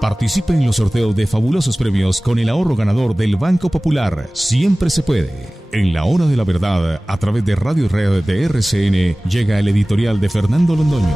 Participe en los sorteos de fabulosos premios con el ahorro ganador del Banco Popular. Siempre se puede. En la hora de la verdad, a través de Radio Red de RCN, llega el editorial de Fernando Londoño.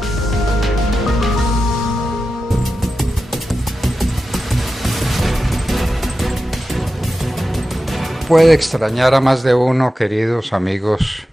Puede extrañar a más de uno, queridos amigos,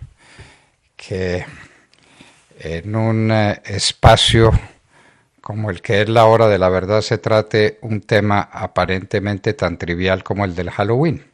que en un eh, espacio como el que es la hora de la verdad se trate un tema aparentemente tan trivial como el del Halloween.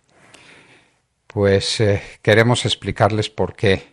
Pues eh, queremos explicarles por qué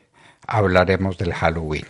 hablaremos del Halloween.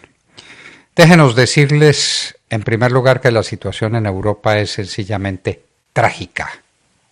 Déjenos decirles, en primer lugar, que la situación en Europa es sencillamente trágica.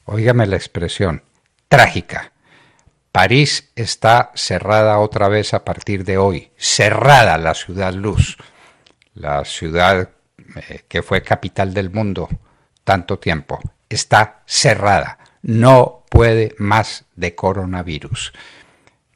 Óigame la expresión, trágica. París está cerrada otra vez a partir de hoy. Cerrada la ciudad luz. La ciudad eh, que fue capital del mundo tanto tiempo, está cerrada. No puede más de coronavirus.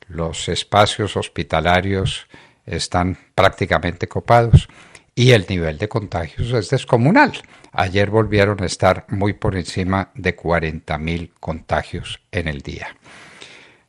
Los espacios hospitalarios están prácticamente copados y el nivel de contagios es descomunal. Ayer volvieron a estar muy por encima de 40.000 contagios en el día.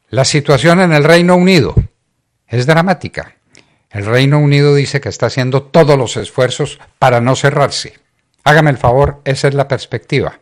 La situación en el Reino Unido es dramática. El Reino Unido dice que está haciendo todos los esfuerzos para no cerrarse. Hágame el favor, esa es la perspectiva.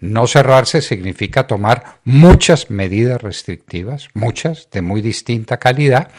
No cerrarse significa tomar muchas medidas restrictivas, muchas de muy distinta calidad,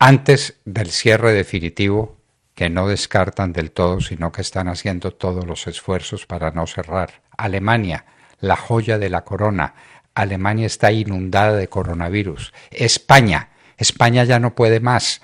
antes del cierre definitivo que no descartan del todo, sino que están haciendo todos los esfuerzos para no cerrar. Alemania, la joya de la corona. Alemania está inundada de coronavirus. España, España ya no puede más.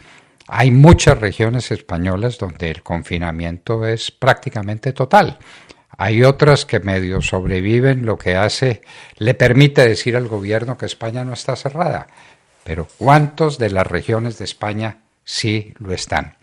Hay muchas regiones españolas donde el confinamiento es prácticamente total. Hay otras que medio sobreviven, lo que hace, le permite decir al gobierno que España no está cerrada. Pero ¿cuántos de las regiones de España sí lo están?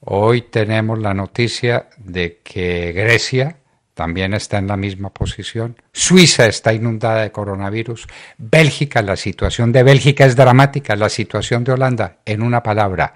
Hoy tenemos la noticia de que Grecia también está en la misma posición. Suiza está inundada de coronavirus. Bélgica, la situación de Bélgica es dramática. La situación de Holanda, en una palabra,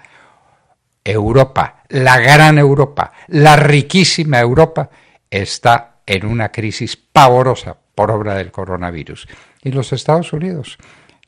Europa, la gran Europa, la riquísima Europa, está en una crisis pavorosa por obra del coronavirus. Y los Estados Unidos,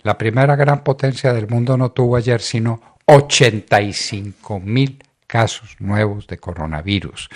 la primera gran potencia del mundo, no tuvo ayer sino 85 mil casos nuevos de coronavirus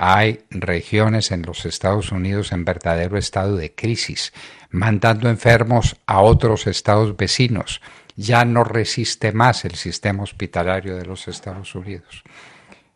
hay regiones en los Estados Unidos en verdadero estado de crisis, mandando enfermos a otros estados vecinos. Ya no resiste más el sistema hospitalario de los Estados Unidos.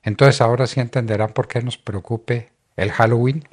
Entonces ahora sí entenderán por qué nos preocupe el Halloween,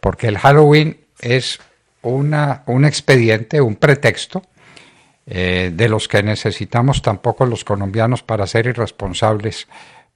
porque el Halloween es una, un expediente, un pretexto eh, de los que necesitamos tampoco los colombianos para ser irresponsables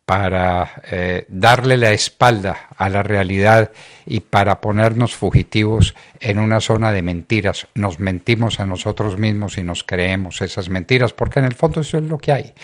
para eh, darle la espalda a la realidad y para ponernos fugitivos en una zona de mentiras. Nos mentimos a nosotros mismos y nos creemos esas mentiras, porque en el fondo eso es lo que hay.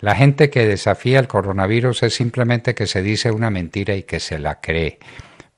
La gente que desafía el coronavirus es simplemente que se dice una mentira y que se la cree.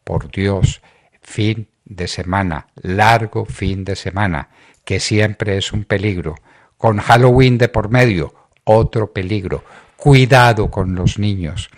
Por Dios, fin de semana, largo fin de semana, que siempre es un peligro. Con Halloween de por medio, otro peligro Cuidado con los niños.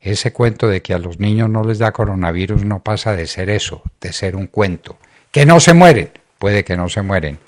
Ese cuento de que a los niños no les da coronavirus no pasa de ser eso, de ser un cuento. Que no se mueren, puede que no se mueren.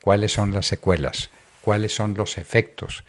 ¿Cuáles son las secuelas? ¿Cuáles son los efectos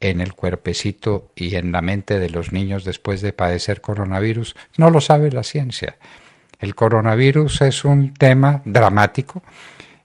en el cuerpecito y en la mente de los niños después de padecer coronavirus? No lo sabe la ciencia. El coronavirus es un tema dramático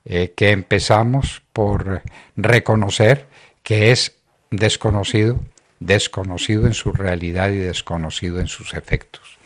eh, que empezamos por reconocer que es desconocido, desconocido en su realidad y desconocido en sus efectos.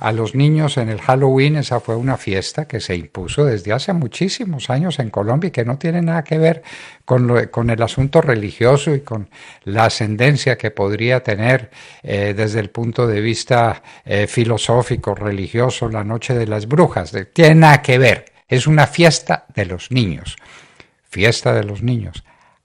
A los niños en el Halloween esa fue una fiesta que se impuso desde hace muchísimos años en Colombia y que no tiene nada que ver con, el asunto religioso y con la ascendencia que podría tener eh, desde el punto de vista eh, filosófico, religioso, la noche de las brujas. Tiene nada que ver. Es una fiesta de los niños. Fiesta de los niños.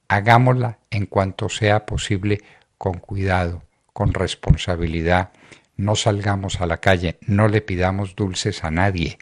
Hagámosla en cuanto sea posible con cuidado, con responsabilidad. No salgamos a la calle, no le pidamos dulces a nadie.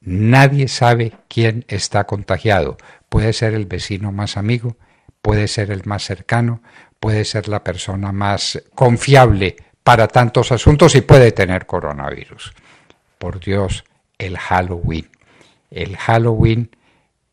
Nadie sabe quién está contagiado. Puede ser el vecino más amigo, puede ser el más cercano, puede ser la persona más confiable para tantos asuntos y puede tener coronavirus. Por Dios, el Halloween. El Halloween,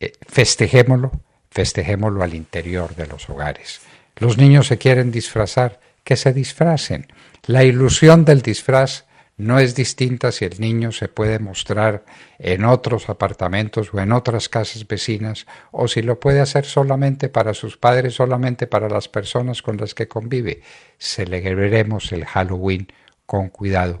eh, festejémoslo, festejémoslo al interior de los hogares. Los niños se quieren disfrazar, que se disfracen. La ilusión del disfraz no es distinta si el niño se puede mostrar en otros apartamentos o en otras casas vecinas o si lo puede hacer solamente para sus padres, solamente para las personas con las que convive. Celebraremos el Halloween con cuidado,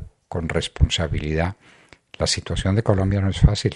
con responsabilidad. La situación de Colombia no es fácil.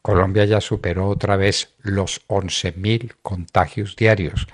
Colombia ya superó otra vez los 11.000 contagios diarios.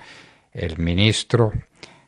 El ministro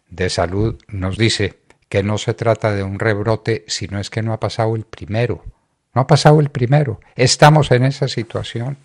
de Salud nos dice que no se trata de un rebrote, sino es que no ha pasado el primero. No ha pasado el primero. Estamos en esa situación.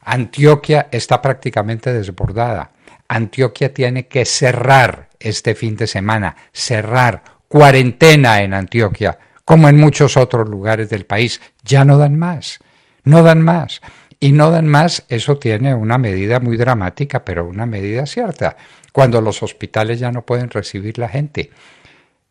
Antioquia está prácticamente desbordada. Antioquia tiene que cerrar este fin de semana, cerrar cuarentena en Antioquia, como en muchos otros lugares del país. Ya no dan más, no dan más. Y no dan más, eso tiene una medida muy dramática, pero una medida cierta, cuando los hospitales ya no pueden recibir la gente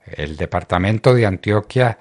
el departamento de Antioquia,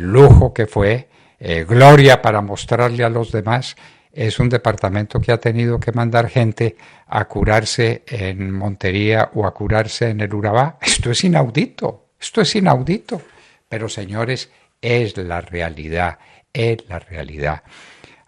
lujo que fue, eh, gloria para mostrarle a los demás, es un departamento que ha tenido que mandar gente a curarse en Montería o a curarse en el Urabá. Esto es inaudito, esto es inaudito. Pero señores, es la realidad, es la realidad.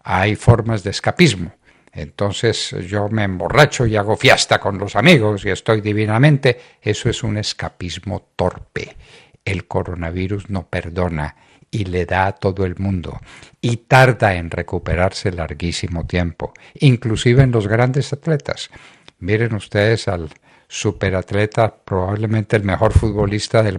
Hay formas de escapismo. Entonces yo me emborracho y hago fiesta con los amigos y estoy divinamente. Eso es un escapismo torpe. El coronavirus no perdona y le da a todo el mundo y tarda en recuperarse larguísimo tiempo, inclusive en los grandes atletas. Miren ustedes al superatleta, probablemente el mejor futbolista del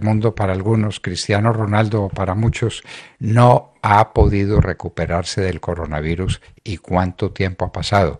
mundo para algunos, Cristiano Ronaldo para muchos, no ha podido recuperarse del coronavirus y cuánto tiempo ha pasado,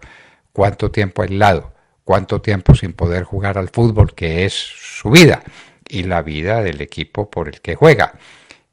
cuánto tiempo aislado, cuánto tiempo sin poder jugar al fútbol, que es su vida y la vida del equipo por el que juega.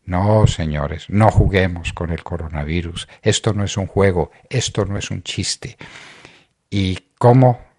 No, señores, no juguemos con el coronavirus. Esto no es un juego, esto no es un chiste. ¿Y cómo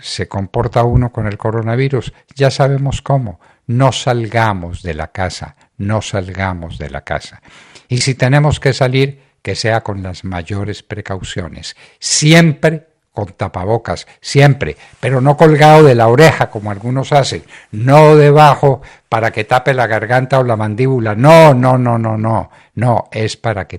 se comporta uno con el coronavirus? Ya sabemos cómo. No salgamos de la casa, no salgamos de la casa. Y si tenemos que salir, que sea con las mayores precauciones. Siempre con tapabocas, siempre, pero no colgado de la oreja como algunos hacen, no debajo para que tape la garganta o la mandíbula, no, no, no, no, no, no, es para que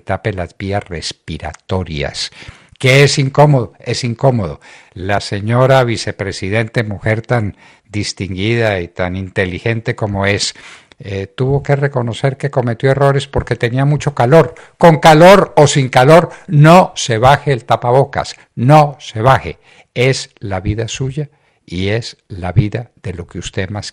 tape las vías respiratorias. Que es incómodo? Es incómodo. La señora vicepresidente, mujer tan distinguida y tan inteligente como es, eh, tuvo que reconocer que cometió errores porque tenía mucho calor. Con calor o sin calor, no se baje el tapabocas, no se baje. Es la vida suya y es la vida de lo que usted más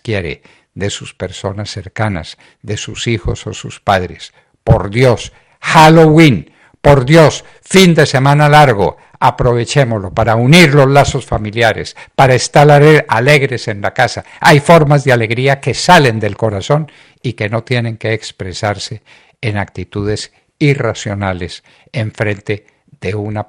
quiere, de sus personas cercanas, de sus hijos o sus padres. Por Dios, Halloween, por Dios, fin de semana largo, aprovechémoslo para unir los lazos familiares, para estar alegres en la casa. Hay formas de alegría que salen del corazón y que no tienen que expresarse en actitudes irracionales en frente de una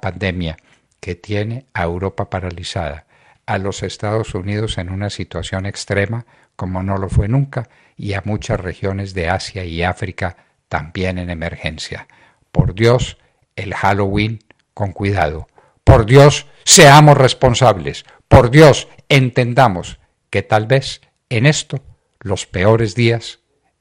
pandemia que tiene a Europa paralizada, a los Estados Unidos en una situación extrema como no lo fue nunca y a muchas regiones de Asia y África también en emergencia. Por Dios, el Halloween con cuidado por Dios, seamos responsables. Por Dios, entendamos que tal vez en esto los peores días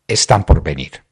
están por venir.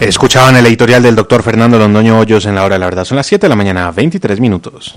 Escuchaban el editorial del doctor Fernando Londoño Hoyos en la hora de la verdad. Son las 7 de la mañana, 23 minutos.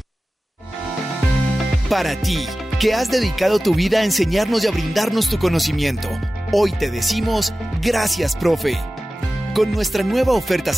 Para ti, que has dedicado tu vida a enseñarnos y a brindarnos tu conocimiento, hoy te decimos gracias, profe. Con nuestra nueva oferta